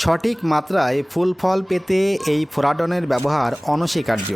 সঠিক মাত্রায় ফুল ফল পেতে এই ফোরাডনের ব্যবহার অনস্বীকার্য।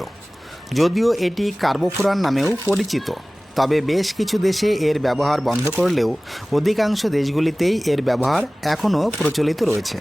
যদিও এটি কার্বোফোরান নামেও পরিচিত, তবে বেশ কিছু দেশে এর ব্যবহার বন্ধ করলেও অধিকাংশ দেশগুলিতেই এর ব্যবহার এখনও প্রচলিত রয়েছে।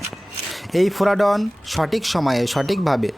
এই ফোরাডন সঠিক সময়ে সঠিকভাবে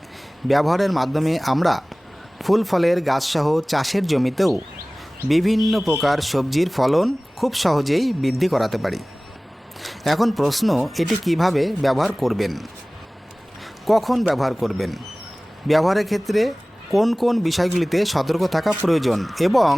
ব্যবহারের মাধ্যমে আমরা ফুল ফলের গাছসহ চাষের জমিতেও বিভিন্ন প্রকার সবজির ফলন খুব সহজেই বৃদ্ধি করাতে পারি। এখন প্রশ্ন, এটি কীভাবে ব্যবহার করবেন? কখন ব্যবহার করবেন? ব্যবহারের ক্ষেত্রে কোন কোন বিষয়গুলিতে সতর্ক থাকা প্রয়োজন এবং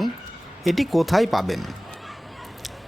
এটি কোথায় পাবেন?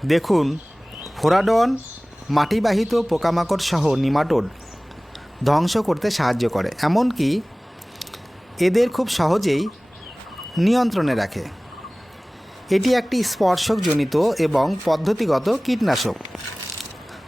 দেখুন, ফোরাডন মাটিবাহিত পোকামাকড় সহ নিমাটোড ধ্বংস করতে সাহায্য করে, এমনকি এদের খুব সহজেই নিয়ন্ত্রণে রাখে। এটি একটি স্পর্শকজনিত এবং পদ্ধতিগত কীটনাশক।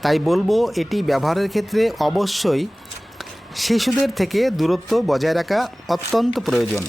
তাই বলব এটি ব্যবহারের ক্ষেত্রে অবশ্যই শিশুদের থেকে দূরত্ব বজায় রাখা অত্যন্ত প্রয়োজন।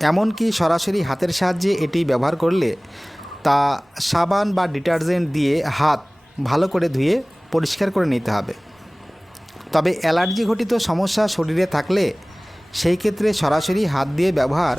এমনকি সরাসরি হাতের সাহায্যে এটি ব্যবহার করলে তা সাবান বা ডিটারজেন্ট দিয়ে হাত ভালো করে ধুয়ে পরিষ্কার করে নিতে হবে। তবে অ্যালার্জি ঘটিত সমস্যা শরীরে থাকলে সেই ক্ষেত্রে সরাসরি হাত দিয়ে ব্যবহার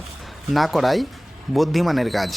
না করাই বুদ্ধিমানের কাজ।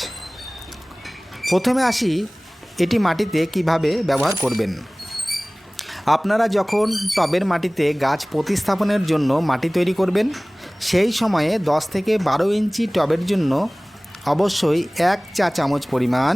প্রথমে আসি এটি মাটিতে কীভাবে ব্যবহার করবেন? আপনারা যখন টবের মাটিতে গাছ প্রতিস্থাপনের জন্য মাটি তৈরি করবেন, সেই সময়ে 10 থেকে বারো ইঞ্চি টবের জন্য অবশ্যই এক চা চামচ পরিমাণ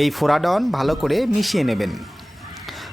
এই ফোরাডন ভালো করে মিশিয়ে নেবেন।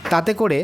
তাতে করে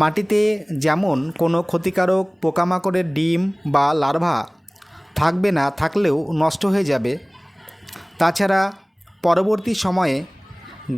মাটিতে যেমন কোনো ক্ষতিকারক পোকামাকড়ের ডিম বা লার্ভা থাকবে না, থাকলেও নষ্ট হয়ে যাবে, তাছাড়া পরবর্তী সময়ে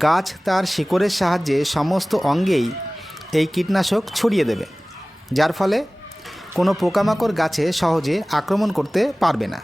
গাছ তার শিকড়ের সাহায্যে সমস্ত অঙ্গেই এই কীটনাশক ছড়িয়ে দেবে, যার ফলে কোনো পোকামাকড় গাছে সহজে আক্রমণ করতে পারবে না।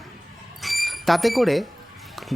তাতে করে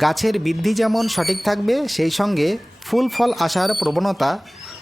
গাছের বৃদ্ধি যেমন সঠিক থাকবে, সেই সঙ্গে ফুল ফল আসার প্রবণতা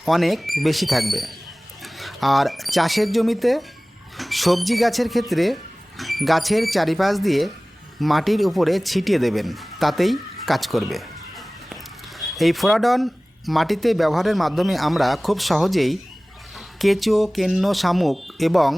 অনেক বেশি থাকবে। আর চাষের জমিতে সবজি গাছের ক্ষেত্রে গাছের চারিপাশ দিয়ে মাটির উপরে ছিটিয়ে দেবেন, তাতেই কাজ করবে। এই ফোরাডন মাটিতে ব্যবহারের মাধ্যমে আমরা খুব সহজেই কেঁচো, কেন্ন, শামুক এবং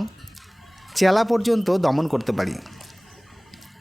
চেলা পর্যন্ত দমন করতে পারি।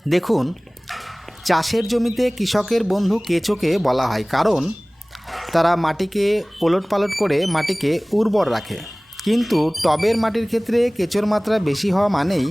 দেখুন, চাষের জমিতে কৃষকের বন্ধু কেঁচোকে বলা হয় কারণ তারা মাটিকে ওলট পালট করে মাটিকে উর্বর রাখে। কিন্তু টবের মাটির ক্ষেত্রে কেঁচোর মাত্রা বেশি হওয়া মানেই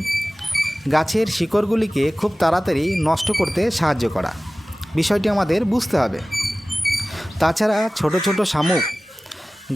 গাছের শিকড়গুলিকে খুব তাড়াতাড়ি নষ্ট করতে সাহায্য করা। বিষয়টি আমাদের বুঝতে হবে। তাছাড়া ছোট ছোট শামুক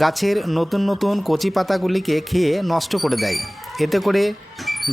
গাছের নতুন নতুন কচি পাতাগুলিকে খেয়ে নষ্ট করে দেয়। এতে করে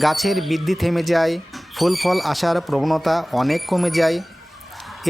গাছের বৃদ্ধি থেমে যায়, ফুল ফল আসার প্রবণতা অনেক কমে যায়।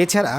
এছাড়া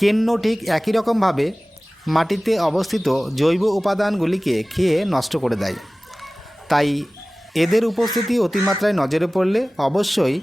কেন্ন ঠিক একই রকমভাবে মাটিতে অবস্থিত জৈব উপাদানগুলিকে খেয়ে নষ্ট করে দেয়। তাই এদের উপস্থিতি অতিমাত্রায় নজরে পড়লে অবশ্যই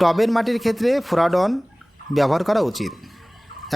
টবের মাটির ক্ষেত্রে ফোরাডন ব্যবহার করা উচিত।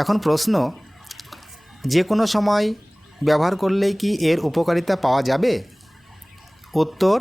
এখন প্রশ্ন যে কোনো সময় ব্যবহার করলেই কি এর উপকারিতা পাওয়া যাবে? উত্তর,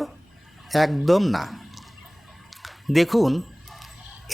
একদম না। দেখুন,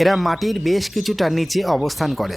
এরা মাটির বেশ কিছুটা নিচে অবস্থান করে,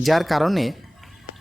যার কারণে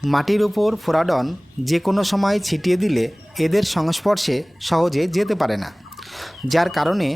মাটির উপর ফোরাডন যে কোনো সময় ছিটিয়ে দিলে এদের সংস্পর্শে সহজে যেতে পারে না, যার কারণে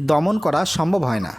দমন করা সম্ভব হয় না।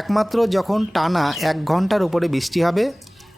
একমাত্র যখন টানা এক ঘণ্টার উপরে বৃষ্টি হবে,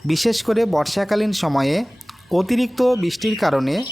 বিশেষ করে বর্ষাকালীন সময়ে অতিরিক্ত বৃষ্টির কারণে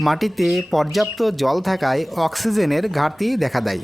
মাটিতে পর্যাপ্ত জল থাকায় অক্সিজেনের ঘাটতি দেখা দেয়,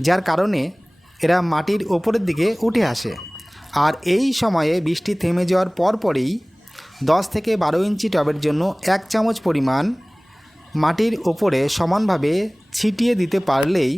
যার কারণে এরা মাটির ওপরের দিকে উঠে আসে। আর এই সময়ে বৃষ্টি থেমে যাওয়ার পরপরই দশ থেকে বারো ইঞ্চি টবের জন্য এক চামচ পরিমাণ মাটির ওপরে সমানভাবে ছিটিয়ে দিতে পারলেই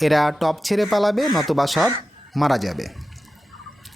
এরা টপ ছেড়ে পালাবে, নতুবা সব মারা যাবে।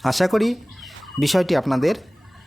আশা করি বিষয়টি আপনাদের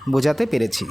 বোঝাতে পেরেছি।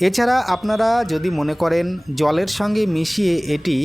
এছাড়া আপনারা যদি মনে করেন জলের সঙ্গে মিশিয়ে এটি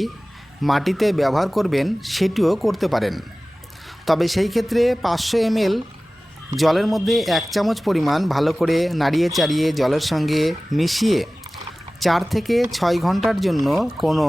মাটিতে ব্যবহার করবেন, সেটিও করতে পারেন। তবে সেই ক্ষেত্রে পাঁচশো এমএল জলের মধ্যে এক চামচ পরিমাণ ভালো করে নাড়িয়ে চাড়িয়ে জলের সঙ্গে মিশিয়ে চার থেকে ছয় ঘণ্টার জন্য কোনো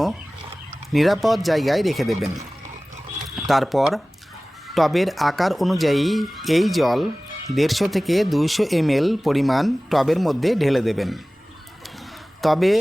নিরাপদ জায়গায় রেখে দেবেন। তারপর টবের আকার অনুযায়ী এই জল দেড়শো থেকে দুইশো এমএল পরিমাণ টবের মধ্যে ঢেলে দেবেন। তবে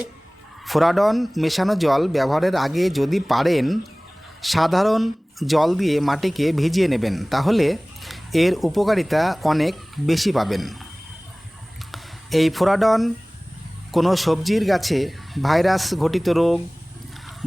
ফোরাডন মেশানো জল ব্যবহারের আগে যদি পারেন, সাধারণ জল দিয়ে মাটিকে ভিজিয়ে নেবেন, তাহলে এর উপকারিতা অনেক বেশি পাবেন। এই ফোরাডন কোনো সবজির গাছে ভাইরাস ঘটিত রোগ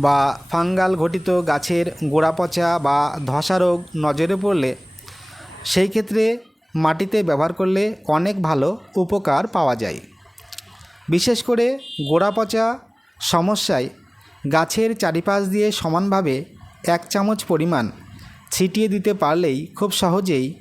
বা ফাঙ্গাল ঘটিত গাছের গোড়া পচা বা ধসা রোগ নজরে পড়লে সেই ক্ষেত্রে মাটিতে ব্যবহার করলে অনেক ভালো উপকার পাওয়া যায়। বিশেষ করে গোড়া পচা সমস্যায় গাছের চারিপাশ দিয়ে সমানভাবে এক চামচ পরিমাণ ছিটিয়ে দিতে পারলেই খুব সহজেই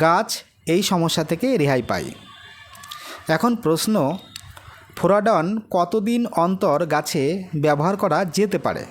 গাছ এই সমস্যা থেকে রেহাই পায়। এখন প্রশ্ন, ফোরাডন কতদিন অন্তর গাছে ব্যবহার করা যেতে পারে?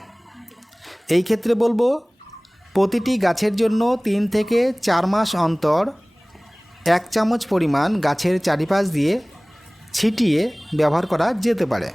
এই ক্ষেত্রে বলব, প্রতিটি গাছের জন্য তিন থেকে চার মাস অন্তর এক চামচ পরিমাণ গাছের চারিপাশ দিয়ে ছিটিয়ে ব্যবহার করা যেতে পারে।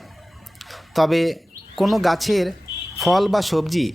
তবে কোনো গাছের ফল বা সবজি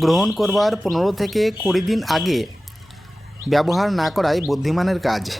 গ্রহণ করবার পনেরো থেকে কুড়ি দিন আগে ব্যবহার না করাই বুদ্ধিমানের কাজ।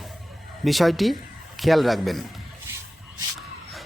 বিষয়টি খেয়াল রাখবেন।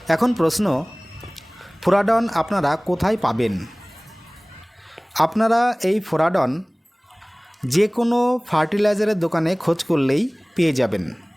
এখন প্রশ্ন, ফোরাডন আপনারা কোথায় পাবেন? আপনারা এই ফোরাডন যে কোনো ফার্টিলাইজারের দোকানে খোঁজ করলেই পেয়ে যাবেন।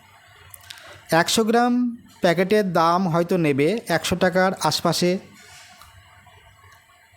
একশো গ্রাম প্যাকেটের দাম হয়তো নেবে একশো টাকার আশপাশে।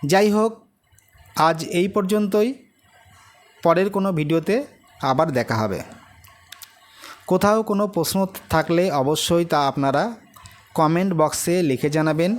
যাই হোক, আজ এই পর্যন্তই। পরের কোনো ভিডিওতে আবার দেখা হবে। কোথাও কোনো প্রশ্ন থাকলে অবশ্যই তা আপনারা কমেন্ট বক্সে লিখে জানাবেন।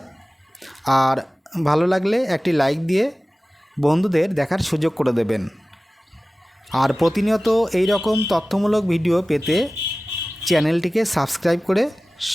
আর ভালো লাগলে একটি লাইক দিয়ে বন্ধুদের দেখার সুযোগ করে দেবেন। আর প্রতিনিয়ত এই রকম তথ্যমূলক ভিডিও পেতে চ্যানেলটিকে সাবস্ক্রাইব করে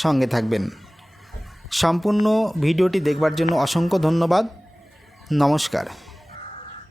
সঙ্গে থাকবেন। সম্পূর্ণ ভিডিওটি দেখবার জন্য অসংখ্য ধন্যবাদ। নমস্কার।